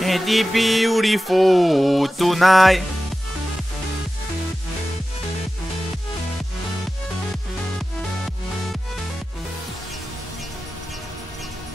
And the beautiful tonight.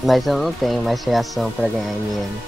Mas eu não tenho mais reação pra ganhar MM.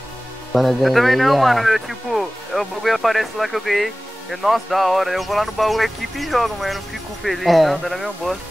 Quando eu ganhei. Eu também não, a- mano. Eu tipo, o bagulho aparece lá que eu ganhei. Eu, nossa, da hora. Eu vou lá no baú equipe e jogo, mas eu não fico feliz, É. não, dando a mesma bosta.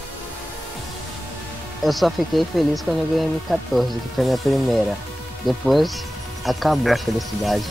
Eu só fiquei feliz quando eu ganhei M14, que foi minha primeira. Depois acabou É. a felicidade.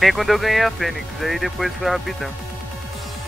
Nem quando eu ganhei a Fênix, aí depois foi rapidão.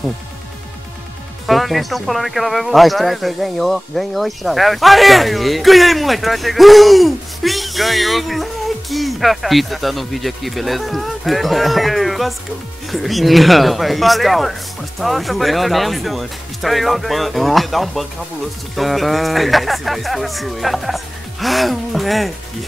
Hum. Falando Eu nisso, estão falando que ela vai Ó, voltar. o Striker né, ganhou, ganhou Striker. É, Aê! Ganhei, moleque! Ganhou. Uh! Ih, Ganhou, moleque! Tita tá no vídeo aqui, beleza? É. Quase que eu. Menino, velho. Falei, Está, mano. está Nossa, hoje o mas Está ia dar um ban. Eu ia dar um ban cabuloso. Tu tão grande esse velho. Se fosse zoeira. Ah, moleque.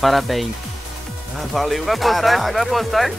Parabéns. Ah, valeu, Vai postar, vai postar?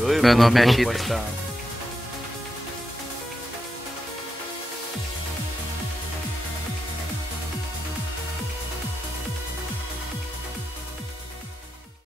Oi, Meu nome é Chita. postar.